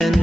Hello,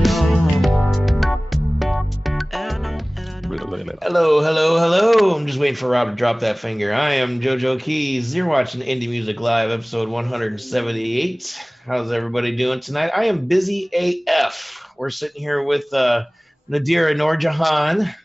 hello, hello. I'm just waiting for Rob to drop that finger. I am JoJo Keys. You're watching Indie Music Live, episode 178. How's everybody doing tonight? I am busy AF. We're sitting here with uh, Nadira Norjahan,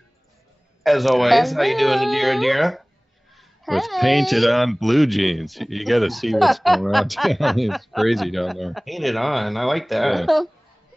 as always. How you doing, Nadira? Nadira? with painted on blue jeans. You got to see what's going on. it's crazy down there. Painted on. I like that.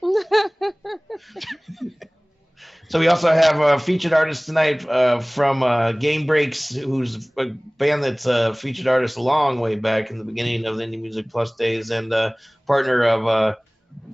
so we also have a featured artist tonight uh, from uh, Game Breax, who's a band that's a featured artist a long way back in the beginning of the Indie Music Plus days, and uh, partner of uh,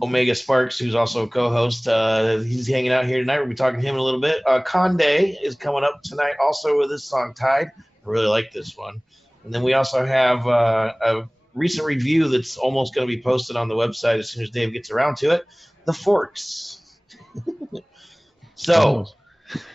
Omega Sparks, who's also a co-host. Uh, he's hanging out here tonight. We'll be talking to him in a little bit. Uh, Conde is coming up tonight, also with his song "Tide." I really like this one. And then we also have uh, a recent review that's almost going to be posted on the website as soon as Dave gets around to it. The Forks. so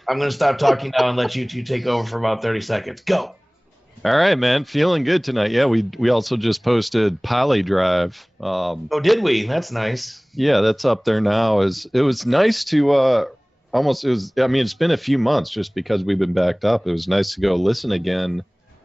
I'm going to stop talking now and let you two take over for about 30 seconds. Go. All right, man. Feeling good tonight. Yeah, we we also just posted Poly Drive. Um, oh, did we? That's nice. Yeah, that's up there now. Is it was nice to uh, almost it was i mean it's been a few months just because we've been backed up it was nice to go listen again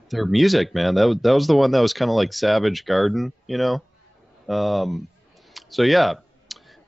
their music man that was, that was the one that was kind of like savage garden you know um so yeah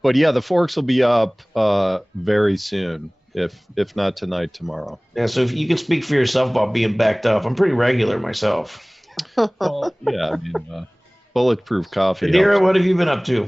but yeah the forks will be up uh very soon if if not tonight tomorrow yeah so if you can speak for yourself about being backed up i'm pretty regular myself well, yeah i mean uh, bulletproof coffee Adira, what have you been up to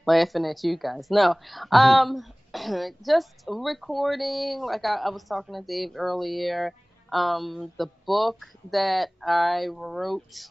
laughing at you guys. No, um, just recording. Like I, I, was talking to Dave earlier. Um, the book that I wrote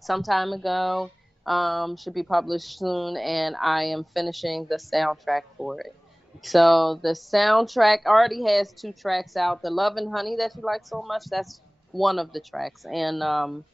some time ago um, should be published soon, and I am finishing the soundtrack for it. So the soundtrack already has two tracks out. The Love and Honey that you like so much, that's one of the tracks, and um,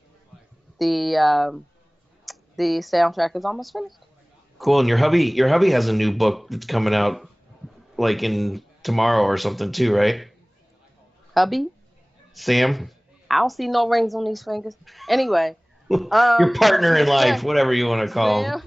the um, the soundtrack is almost finished. Cool. And your hubby, your hubby has a new book that's coming out like in tomorrow or something too, right? Hubby? Sam? I don't see no rings on these fingers. Anyway. Um, your partner in life, whatever you want to call Sam,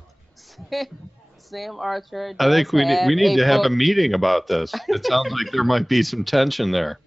him. Sam Archer. I think we need, we need to have a meeting about this. It sounds like there might be some tension there.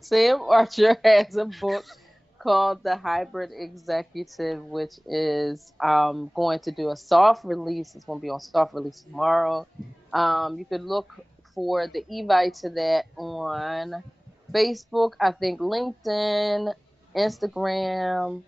Sam Archer has a book called the Hybrid Executive, which is um, going to do a soft release. It's going to be on soft release tomorrow. Um, you could look for the Evite to that on Facebook, I think LinkedIn, Instagram.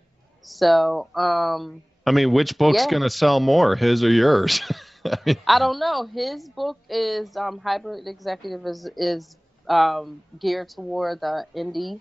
So, um, I mean, which book's yeah. going to sell more, his or yours? I, mean, I don't know. His book is um, Hybrid Executive is is um, geared toward the indie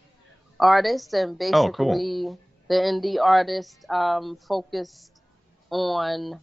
artist, and basically oh, cool. the indie artist um, focused on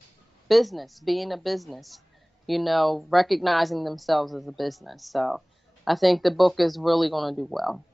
business, being a business, you know, recognizing themselves as a business. So I think the book is really going to do well.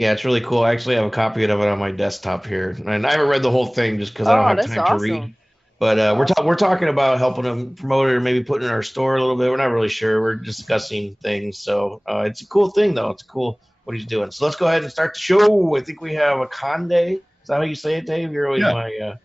Yeah, it's really cool. I actually have a copy of it on my desktop here, and I haven't read the whole thing just because I don't oh, have time awesome. to read. But uh, we're ta- we're talking about helping them promote it or maybe put it in our store a little bit. We're not really sure. We're discussing things, so uh, it's a cool thing though. It's cool what he's doing. So let's go ahead and start the show. I think we have Akande. Is that how you say it, Dave? You're always yeah. my uh,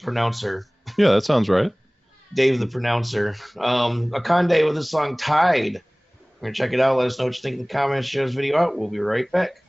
pronouncer. Yeah, that sounds right. Dave the pronouncer. Um, Akande with the song Tide. We're gonna check it out. Let us know what you think in the comments. Share this video out. We'll be right back.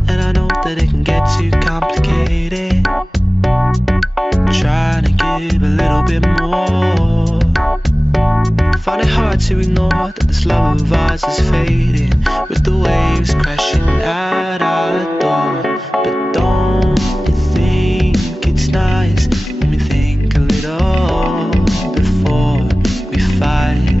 ignore that this love of ours is fading with the waves crashing at our door. But don't you think it's nice? Let me think a little before we fight.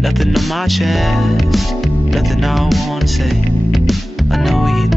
Nothing on my chest, nothing I wanna say. I know we.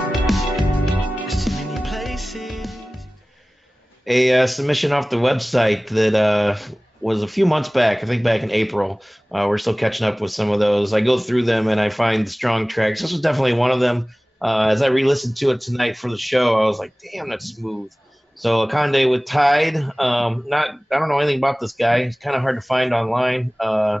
Uh, submission off the website that uh, was a few months back. I think back in April. Uh, we're still catching up with some of those. I go through them and I find strong tracks. This was definitely one of them. Uh, as I re-listened to it tonight for the show, I was like, "Damn, that's smooth." So Akande with Tide. Um, not I don't know anything about this guy. He's kind of hard to find online. Uh,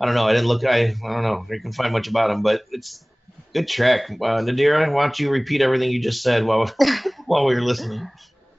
I don't know. I didn't look. I I don't know. You can find much about him, but it's good track. Uh, Nadira, why don't you repeat everything you just said while while we were listening?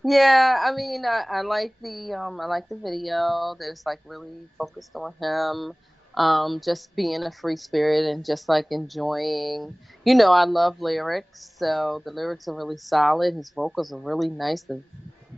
Yeah, I mean, I, I like the um, I like the video. That's like really focused on him, um, just being a free spirit and just like enjoying. You know, I love lyrics, so the lyrics are really solid. His vocals are really nice. The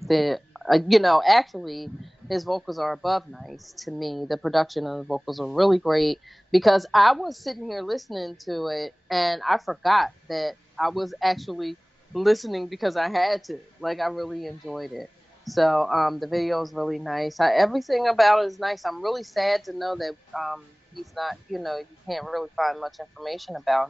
the uh, you know actually his vocals are above nice to me. The production of the vocals are really great because I was sitting here listening to it and I forgot that I was actually listening because I had to. Like I really enjoyed it. So um, the video is really nice. I, everything about it is nice. I'm really sad to know that um, he's not. You know, you can't really find much information about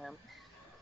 him.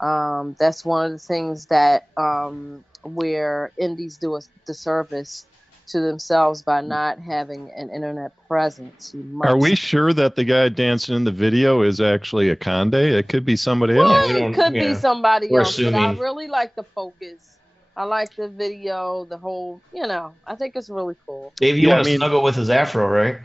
Um, that's one of the things that um, where indies do a disservice to themselves by not having an internet presence. Are we sure that the guy dancing in the video is actually Akande? It could be somebody well, else. It could yeah. be somebody We're else. Assuming. But I really like the focus. I like the video, the whole, you know, I think it's really cool. Dave, you yeah, want to I mean, snuggle with his afro, right?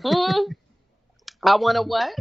hmm? I want to what?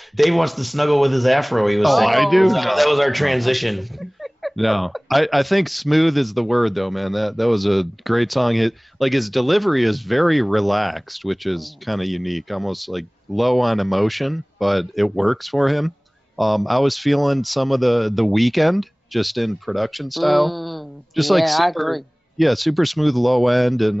Dave wants to snuggle with his afro. He was oh, saying. I do. That was our transition no, I, I think smooth is the word though, man. That that was a great song. It, like his delivery is very relaxed, which is mm. kind of unique, almost like low on emotion, but it works for him. Um, I was feeling some of the the Weeknd just in production style, mm, just yeah, like super, yeah, super smooth low end and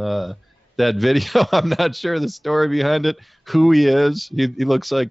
uh, that video. I'm not sure the story behind it, who he is. He, he looks like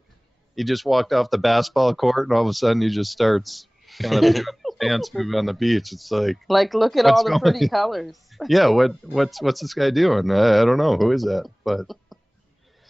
he just walked off the basketball court and all of a sudden he just starts kind of dance move on the beach. It's like like look at all the pretty colors. yeah, what what's what's this guy doing? I, I don't know who is that, but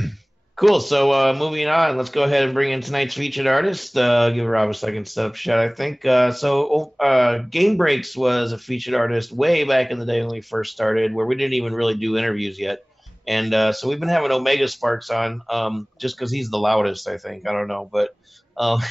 cool. So uh, moving on, let's go ahead and bring in tonight's featured artist. Uh, give Rob a second set up shot. I think uh, so. Uh, Game Breax was a featured artist way back in the day when we first started, where we didn't even really do interviews yet. And uh, so we've been having Omega Sparks on um, just because he's the loudest, I think. I don't know, but um,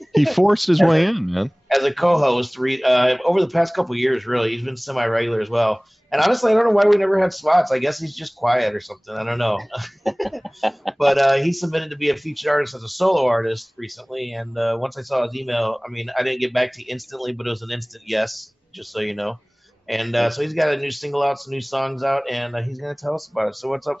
he forced his way in, man. As a co-host, re, uh, over the past couple years, really, he's been semi-regular as well. And honestly, I don't know why we never had Swats. I guess he's just quiet or something. I don't know. but uh, he submitted to be a featured artist as a solo artist recently. And uh, once I saw his email, I mean, I didn't get back to you instantly, but it was an instant yes, just so you know. And uh, so he's got a new single out, some new songs out, and uh, he's going to tell us about it. So what's up,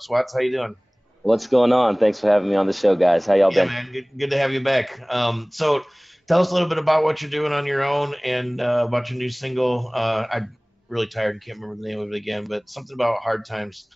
Swats? How you doing? What's going on? Thanks for having me on the show, guys. How y'all yeah, been? man. Good, good to have you back. Um, so tell us a little bit about what you're doing on your own and uh, about your new single. Uh, I'm really tired and can't remember the name of it again, but something about hard times.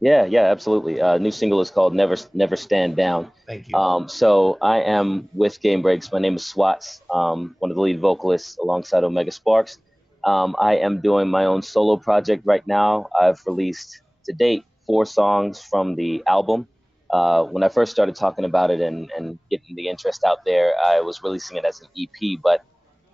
Yeah, yeah, absolutely. Uh, new single is called "Never Never Stand Down." Thank you. Um, so I am with Game Breax. My name is Swats, um, one of the lead vocalists alongside Omega Sparks. Um, I am doing my own solo project right now. I've released to date four songs from the album. Uh, when I first started talking about it and, and getting the interest out there, I was releasing it as an EP, but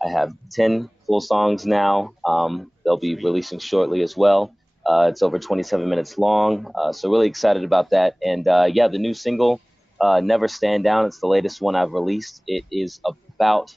I have 10 full songs now. Um, they'll be releasing shortly as well. Uh, it's over 27 minutes long, uh, so really excited about that. And uh, yeah, the new single, uh, Never Stand Down, it's the latest one I've released. It is about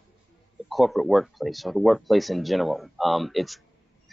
the corporate workplace or the workplace in general. Um, it's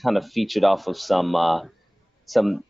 kind of featured off of some uh, some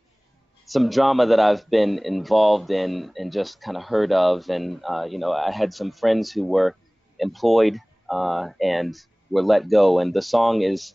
some drama that I've been involved in and just kind of heard of. And, uh, you know, I had some friends who were employed uh, and were let go. And the song is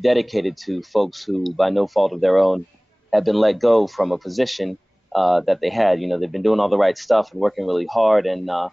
dedicated to folks who, by no fault of their own, have been let go from a position uh, that they had. You know, they've been doing all the right stuff and working really hard. And uh,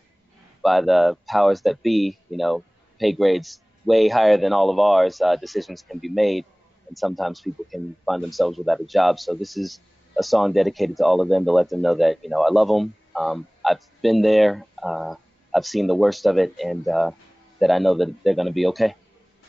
by the powers that be, you know, pay grades way higher than all of ours, uh, decisions can be made. And sometimes people can find themselves without a job. So this is a song dedicated to all of them to let them know that you know I love them. Um, I've been there. Uh, I've seen the worst of it, and uh, that I know that they're going to be okay.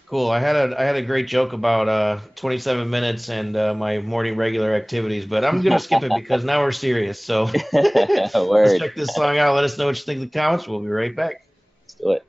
Cool. I had a I had a great joke about uh, 27 minutes and uh, my morning regular activities, but I'm gonna skip it because now we're serious. So let's check this song out. Let us know what you think in the comments. We'll be right back. Let's do it.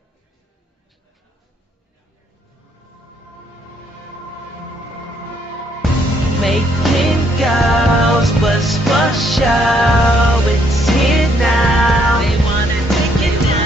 Show. It's here now. They wanna take it down.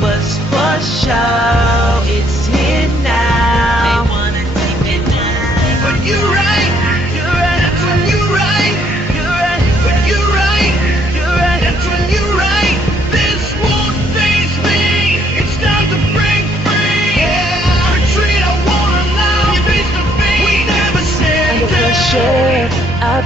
Was for show. It's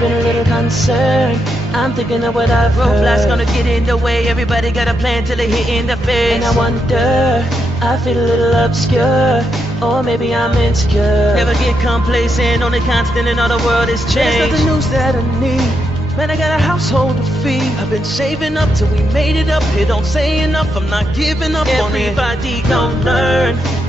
been a little concerned. I'm thinking of what I've Roadblocks heard. gonna get in the way. Everybody got a plan till they hit in the face. And I wonder, I feel a little obscure, or maybe I'm insecure. Never get complacent, only constant in all the world is changed. There's change. nothing news that I need. Man, I got a household to feed. I've been saving up till we made it up. It don't say enough. I'm not giving up on it. Everybody gon' learn.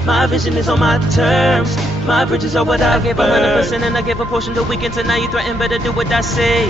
My vision is on my terms. My bridges are what I, I give hundred 100% and I give a portion the weekend. So now you threaten, better do what I say.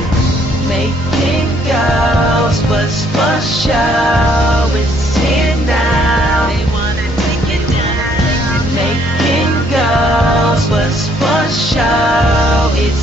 Making girls was for show. It's here now. They wanna take it down. Making girls was for show. It's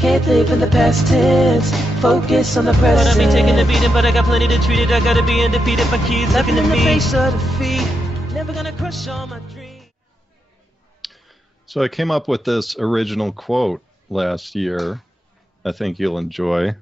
Can't live in the past tense. Focus on the But I present. be taking the beating, but I got plenty to treat it. I gotta be undefeated. My kids Nothing looking in at the me. face of defeat. Never gonna crush all my dreams. So I came up with this original quote last year. I think you'll enjoy.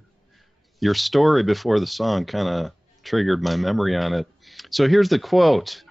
Your story before the song kind of triggered my memory on it. So here's the quote.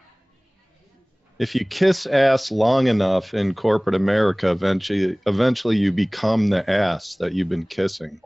If you kiss ass long enough in corporate America, eventually eventually you become the ass that you've been kissing.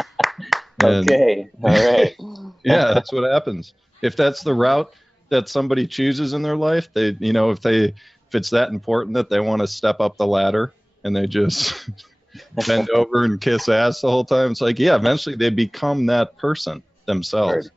And- Okay, all right. yeah, that's what happens. If that's the route that somebody chooses in their life, they, you know, if they, if it's that important that they want to step up the ladder and they just bend over and kiss ass the whole time, it's like, yeah, eventually they become that person themselves.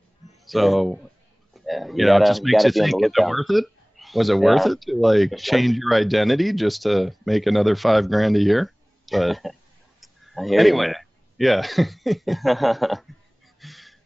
So, Yeah, you know, it gotta- just makes gotta you think, is it worth it? Was it worth it to like change your identity just to make another five grand a year? But anyway, yeah.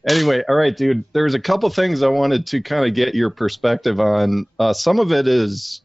Anyway, all right, dude. There's a couple things I wanted to kind of get your perspective on. Uh, some of it is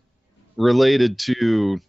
related to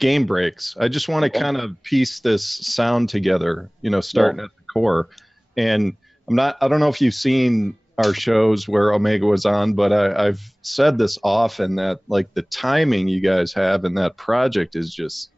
game breax. I just want to Okay. kind of piece this sound together, you know, starting at the core. And I'm not, I don't know if you've seen our shows where Omega was on, but I, I've said this often that like the timing you guys have in that project is just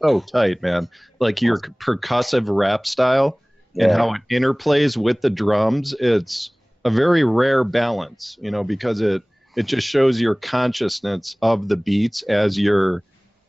so tight, man. Like your percussive rap style and how it interplays with the drums it's a very rare balance you know because it it just shows your consciousness of the beats as you're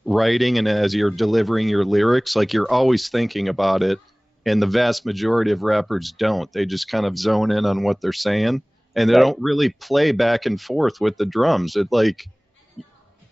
writing and as you're delivering your lyrics like you're always thinking about it and the vast majority of rappers don't they just kind of zone in on what they're saying and they Right. don't really play back and forth with the drums it like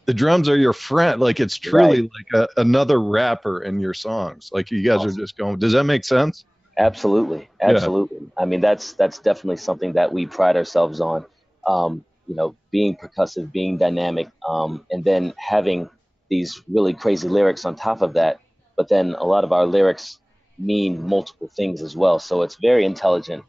the drums are your friend like it's truly like a, another rapper in your songs like you guys are just going does that make sense Absolutely, absolutely. I mean, that's that's definitely something that we pride ourselves on. Um, you know, being percussive, being dynamic, um, and then having these really crazy lyrics on top of that. But then a lot of our lyrics mean multiple things as well. So it's very intelligent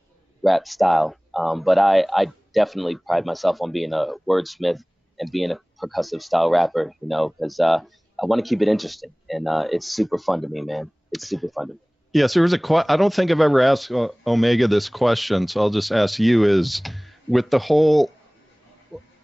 rap style. Um, but I, I definitely pride myself on being a wordsmith and being a percussive style rapper. You know, because uh, I want to keep it interesting, and uh, it's super fun to me, man. It's super fun to me. Yes, there was a que- I don't think I've ever asked uh, Omega this question, so I'll just ask you: Is with the whole,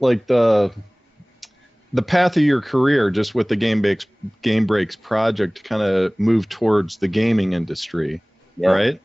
like the, the path of your career, just with the Game Breax Game Breax project, kind of move towards the gaming industry, Yeah. right?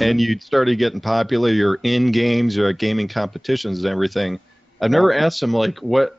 And you started getting popular. You're in games. You're at gaming competitions and everything. I've never asked him like what.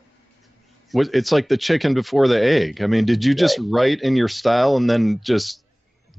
What, it's like the chicken before the egg. I mean, did you just write in your style and then just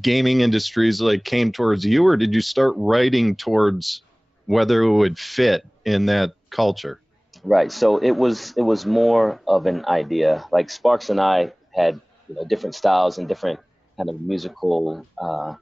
gaming industries like came towards you or did you start writing towards whether it would fit in that culture Right. So it was it was more of an idea. Like Sparks and I had you know different styles and different kind of musical uh,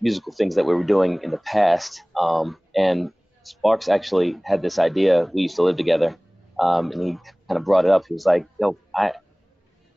musical things that we were doing in the past. Um, and Sparks actually had this idea. We used to live together, um, and he kind of brought it up. He was like, "Yo, I,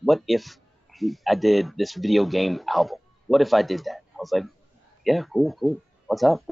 what if I did this video game album? What if I did that?" I was like, "Yeah, cool, cool. What's up?"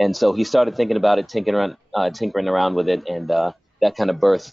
And so he started thinking about it, tinkering around, uh, tinkering around with it, and uh, that kind of birthed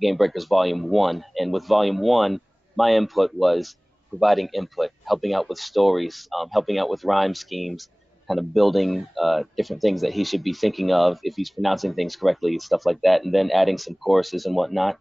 Game Breakers Volume One. And with Volume One, my input was providing input, helping out with stories, um, helping out with rhyme schemes, kind of building uh, different things that he should be thinking of if he's pronouncing things correctly, stuff like that, and then adding some choruses and whatnot.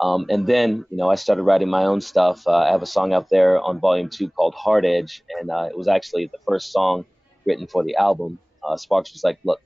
Um, and then, you know, I started writing my own stuff. Uh, I have a song out there on Volume Two called Hard Edge, and uh, it was actually the first song written for the album. Uh, Sparks was like, "Look,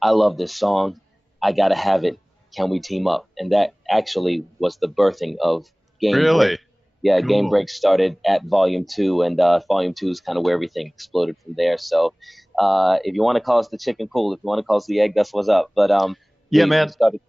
I love this song. I gotta have it. Can we team up?" And that actually was the birthing of Game Really? Break. Yeah, Cool. Game Break started at Volume Two, and uh, Volume Two is kind of where everything exploded from there. So, uh, if you want to call us the chicken, cool. If you want to call us the egg, that's what's up. But um, Yeah, man. Started,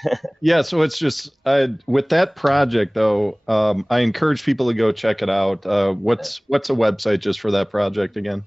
Yeah, so it's just I, with that project though. Um, I encourage people to go check it out. Uh, what's what's a website just for that project again?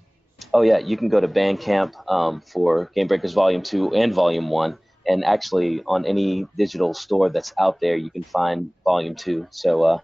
Oh yeah, you can go to Bandcamp um, for Game Breakers Volume Two and Volume One, and actually on any digital store that's out there, you can find Volume Two. So uh,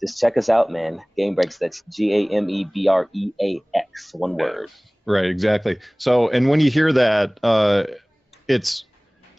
just check us out, man. Game Breax. That's G A M E B R E A X. One word. Right, exactly. So, and when you hear that, uh, it's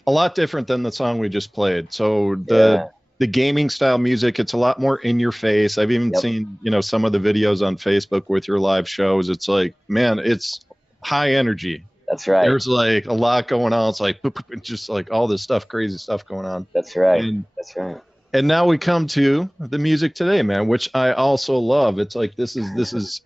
a lot different than the song we just played. So the Yeah. the gaming style music, it's a lot more in your face. I've even Yep. seen you know some of the videos on Facebook with your live shows. It's like, man, it's high energy. That's right. There's like a lot going on. It's like just like all this stuff, crazy stuff going on. That's right. And That's right. and now we come to the music today, man, which I also love. It's like this is this is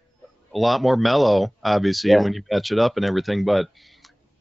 a lot more mellow, obviously, Yeah. when you patch it up and everything. But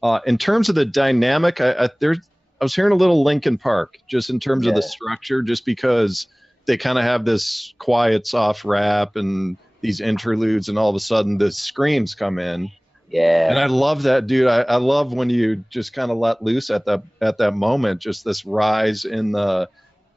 uh, in terms of the dynamic, I, I there's I was hearing a little Linkin Park, just in terms of the structure, just because they kind of have this quiet, soft rap and these interludes, and all of a sudden the screams come in. Yeah. And I love that, dude. I, I love when you just kind of let loose at that at that moment, just this rise in the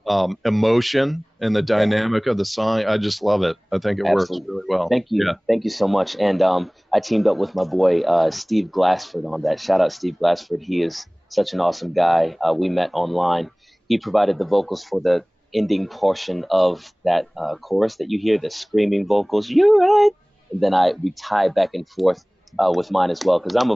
um, emotion and the dynamic of the song. I just love it. I think it Absolutely. works really well. Thank you. Yeah. Thank you so much. And um, I teamed up with my boy uh, Steve Glassford on that. Shout out Steve Glassford. He is such an awesome guy. Uh, we met online. He provided the vocals for the ending portion of that uh, chorus that you hear, the screaming vocals. You're right. And then I we tie back and forth uh, with mine as well because I'm a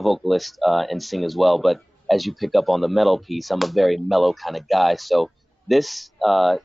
vocalist uh, and sing as well. But as you pick up on the metal piece, I'm a very mellow kind of guy. So this uh,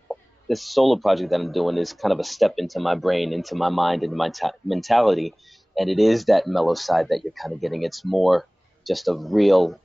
this solo project that I'm doing is kind of a step into my brain, into my mind, into my ta- mentality, and it is that mellow side that you're kind of getting. It's more just a real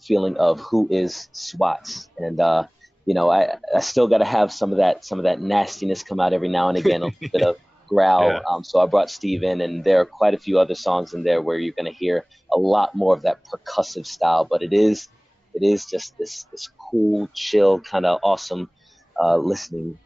feeling of who is Swats, and uh, you know, I I still got to have some of that some of that nastiness come out every now and again, a little bit of growl. Yeah. Um, so I brought Steve in, and there are quite a few other songs in there where you're going to hear a lot more of that percussive style, but it is it is just this this cool, chill, kind of awesome uh, listening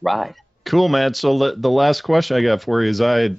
ride. Cool, man. So le- the last question I got for you is I,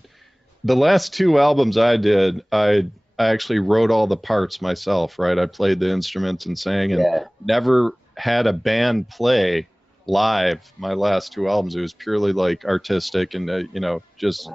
the last two albums I did, I I actually wrote all the parts myself. Right, I played the instruments and sang, and Yeah, never had a band play live my last two albums it was purely like artistic and uh, you know just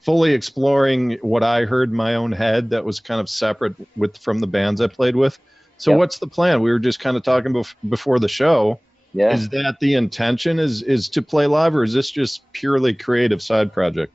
fully exploring what i heard in my own head that was kind of separate with from the bands i played with so Yep. what's the plan we were just kind of talking bef- before the show yeah. is that the intention is is to play live or is this just purely creative side project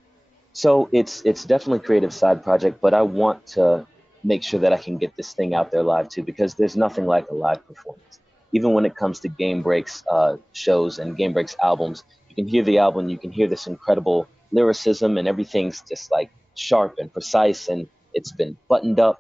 So it's it's definitely creative side project, but I want to make sure that I can get this thing out there live too, because there's nothing like a live performance. Even when it comes to Game Breax uh, shows and Game Breax albums, you can hear the album, you can hear this incredible lyricism, and everything's just like sharp and precise, and it's been buttoned up.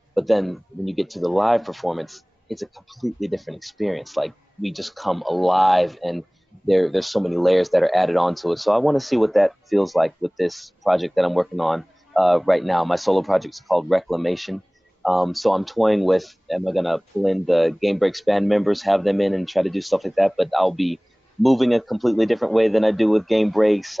But then when you get to the live performance, it's a completely different experience. Like we just come alive and there there's so many layers that are added onto it. So I want to see what that feels like with this project that I'm working on uh, right now. My solo project is called Reclamation. Um, so I'm toying with, am I gonna pull in the Game Breax band members, have them in, and try to do stuff like that? But I'll be moving a completely different way than I do with Game Breax,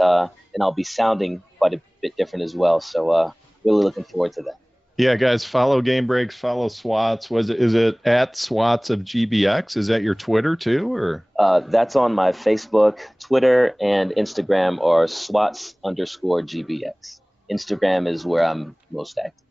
uh, and I'll be sounding quite a bit different as well. So uh, really looking forward to that. yeah guys follow game breax follow swats was it is it at swats of gbx is that your twitter too or Uh, that's on my Facebook, Twitter, and Instagram, or SWATs underscore GBX. Instagram is where I'm most active.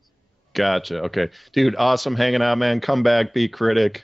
Gotcha. Okay, dude, awesome hanging out, man. Come back, be critic.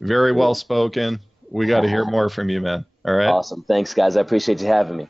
Very well spoken. We got to hear more from you, man. All right. Awesome. Thanks, guys. I appreciate you having me.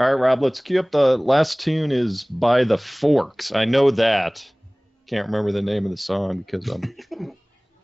All right, Rob. Let's cue up the last tune. Is by the Forks. I know that. Can't remember the name of the song because I'm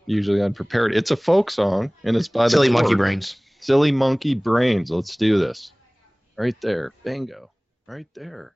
usually unprepared. It's a folk song, and it's by Silly the Silly monkey brains. Silly monkey brains. Let's do this. Right there. Bingo. Right there.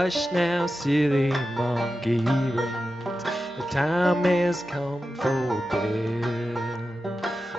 Hush now, silly monkey brains. The time has come for bed.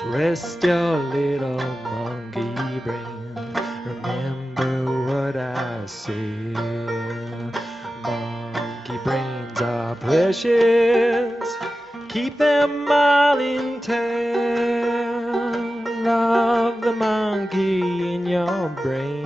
Rest your little monkey brain. Remember what I said. Monkey brains are precious. Keep them all intact. Love the monkey in your brain.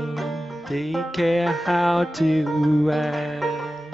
Take care how to act.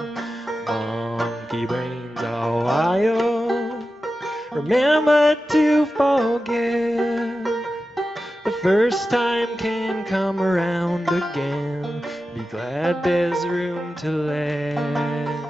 Monkey brains are wild. Remember to forget. The first time can come around again. Be glad there's room to land.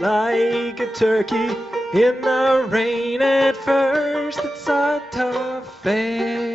Like a turkey in the rain at first, it's a tough to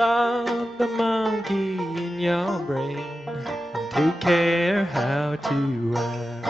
love the monkey in your brain take care how to act.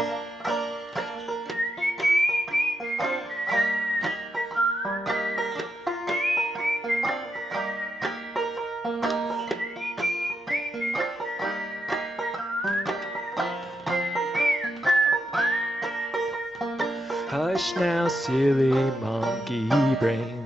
Hush now, silly monkey brains,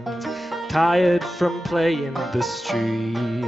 tired from playing the street.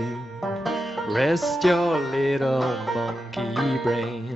Rest your little monkey brain,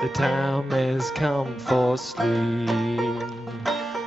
the time has come for sleep.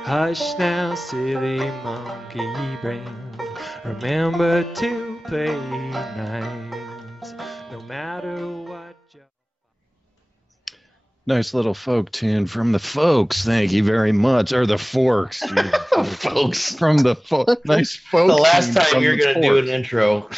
Hush now, silly monkey brain, remember to play nice, Nice little folk tune from the folks. Thank you very much. Or the forks. Jesus. Folks. from the folk. Nice folk. The last time you're gonna do an intro.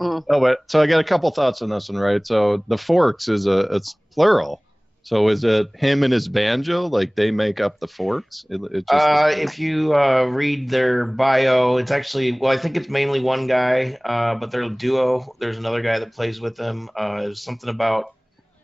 Oh, but so I got a couple thoughts on this one, right? So the forks is a it's plural. So is it him and his banjo? Like they make up the forks? It, it just Uh, if you uh, read their bio, it's actually well, I think it's mainly one guy, uh, but they're a duo. There's another guy that plays with them. Uh, there's something about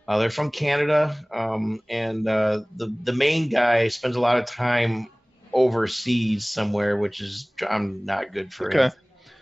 uh, they're from Canada, um, and uh, the the main guy spends a lot of time overseas somewhere, which is I'm not good for Okay. it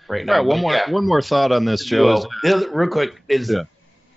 right now. right. One But more yeah, one more thought on this, Joe. other- real quick is Yeah.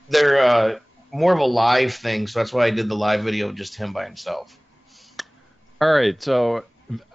they're uh, more of a live thing, so that's why I did the live video of just him by himself. All right, so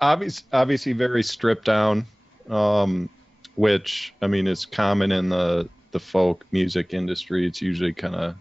obviously, obviously very stripped down, um, which I mean is common in the the folk music industry. It's usually kind of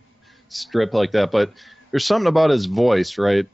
stripped like that, but there's something about his voice, right?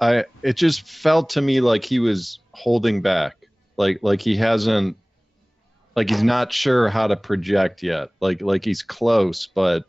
I it just felt to me like he was holding back, like like he hasn't, like he's not sure how to project yet. Like like he's close, but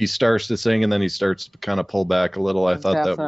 he starts to sing and then he starts to kind of pull back a little. I thought that.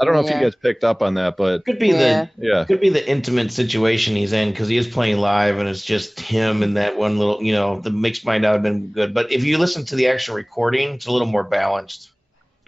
I don't know if you guys picked up on that, but Could be Yeah. the yeah. could be the intimate situation he's in because he is playing live and it's just him and that one little you know the mix might not have been good but if you listen to the actual recording it's a little more balanced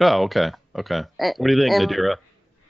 Oh, okay. Okay. And- What do you think, Nadira?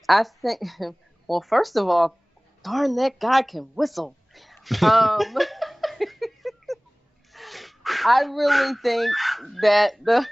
I think, well, first of all, darn that guy can whistle. Um, I really think that the.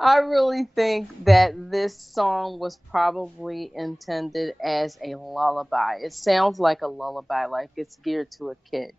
I really think that this song was probably intended as a lullaby. It sounds like a lullaby, like it's geared to a kid.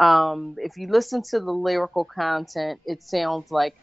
Um, if you listen to the lyrical content, it sounds like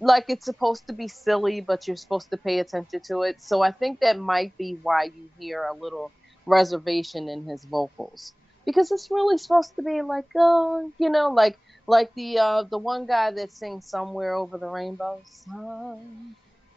like it's supposed to be silly, but you're supposed to pay attention to it. So I think that might be why you hear a little reservation in his vocals because it's really supposed to be like, oh, you know, like like the uh the one guy that sings somewhere over the rainbow.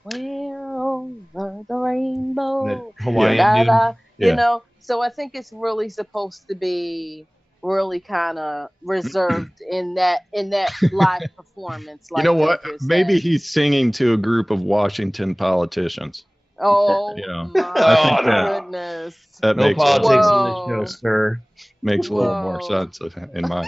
We're over the rainbow. That Hawaiian Da, da, Yeah. You know, so I think it's really supposed to be really kind of reserved in that in that live performance. Like you know what? Maybe said. he's singing to a group of Washington politicians. Oh you know, my I think that- goodness! That No makes politics Whoa. in the show, sir. makes a little more sense, in my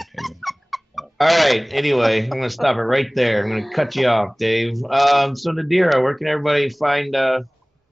opinion. All right. Anyway, I'm gonna stop it right there. I'm gonna cut you off, Dave. Um, so Nadira, where can everybody find uh,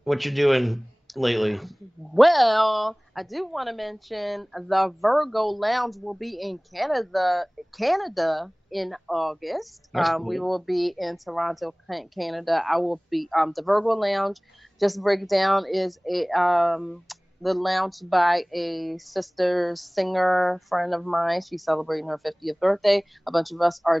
what you're doing lately? Well, I do want to mention the Virgo Lounge will be in Canada, Canada in August. Um, We will be in Toronto, Canada. I will be um, the Virgo Lounge. Just to break it down is a um, the lounge by a sister singer friend of mine. She's celebrating her 50th birthday. A bunch of us are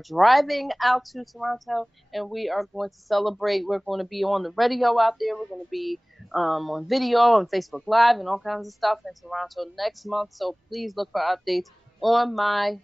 driving out to Toronto, and we are going to celebrate. We're going to be on the radio out there. We're going to be um, on video and Facebook Live and all kinds of stuff in Toronto next month. So please look for updates on my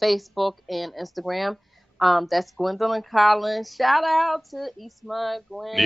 Facebook and Instagram. Um, that's Gwendolyn Collins. Shout out to Isma, Gwen,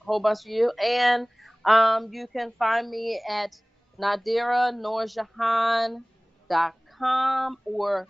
a whole bunch of you. And um, you can find me at nadiranorjahan.com or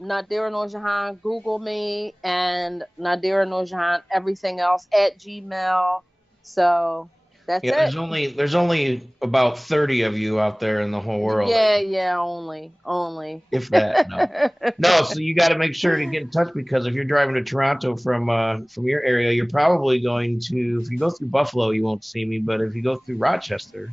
Nadira Norjahan. Google me and Nadira Norjahan, everything else at Gmail. So that's Yeah, it. there's only there's only about 30 of you out there in the whole world. Yeah, yeah, only, only. If that. No. No, so you got to make sure to get in touch because if you're driving to Toronto from uh, from your area, you're probably going to. If you go through Buffalo, you won't see me, but if you go through Rochester,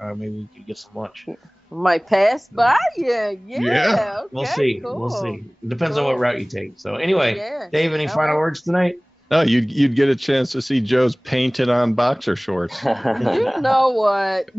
uh, maybe we could get some lunch. Might pass by you. Yeah. Yeah, Okay, We'll see. Cool. We'll see. It depends on what route you take. So anyway, Yeah. Dave, any All final right. words tonight? No, you'd you'd get a chance to see Joe's painted on boxer shorts. You know what?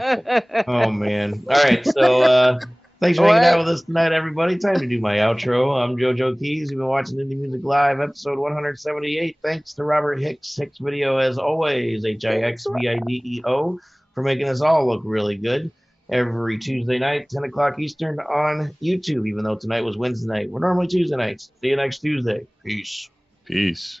Oh man. All right. So uh thanks for hanging out with us tonight, everybody. Time to do my outro. I'm JoJo Keys. You've been watching Indie Music Live, episode 178. Thanks to Robert Hicks, Hix Video as always, H I X V I D E O, for making us all look really good. Every Tuesday night, 10 o'clock Eastern on YouTube, even though tonight was Wednesday night. We're normally Tuesday nights. See you next Tuesday. Peace. Peace.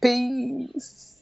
Peace.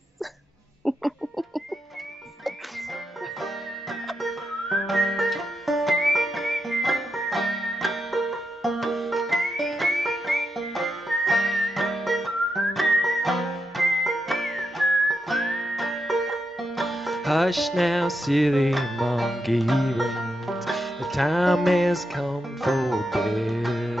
Hush now, silly monkey brains. The time has come for bed.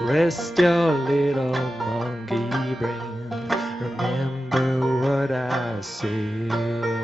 Rest your little monkey brain. Remember what I said.